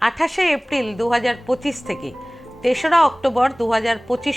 আঠাশে এপ্রিল দু থেকে তেসরা অক্টোবর দু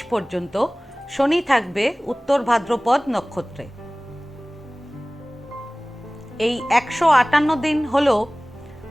পর্যন্ত শনি থাকবে উত্তর ভাদ্রপদ নক্ষত্রে। এই একশো আটান্ন দিন হল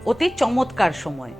অতি চমৎকার সময়,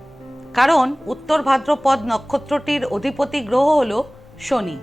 কারণ উত্তর ভাদ্রপদ নক্ষত্রটির অধিপতি গ্রহ হল শনি।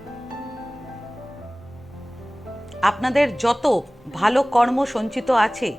আপনাদের যত ভালো কর্ম সঞ্চিত আছে,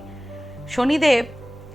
শনিদেব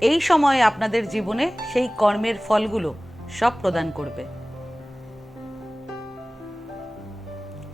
এই সময়ে আপনাদের জীবনে সেই কর্মের ফলগুলো সব প্রদান করবে।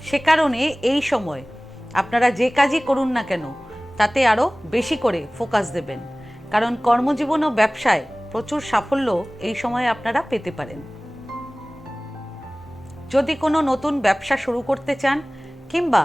সে কারণে এই সময় আপনারা যে কাজই করুন না কেন, তাতে আরও বেশি করে ফোকাস দেবেন। কারণ কর্মজীবন ও ব্যবসায় প্রচুর সাফল্য এই সময় আপনারা পেতে পারেন। যদি কোনো নতুন ব্যবসা শুরু করতে চান কিংবা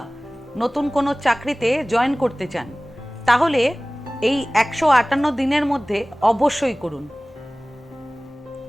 নতুন কোনো চাকরিতে জয়েন করতে চান, তাহলে এই একশো আটান্ন দিনের মধ্যে অবশ্যই করুন।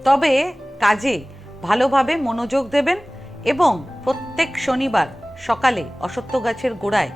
তবে কাজে ভালোভাবে মনোযোগ দেবেন এবং প্রত্যেক শনিবার সকালে অসত্য গাছের গোড়ায়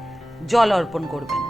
জল অর্পণ করবেন।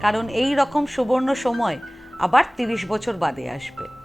কারণ এই রকম সুবর্ণ সময় আবার তিরিশ বছর বাদে আসবে।